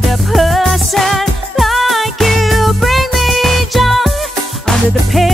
could a person like you bring me joy under the pain?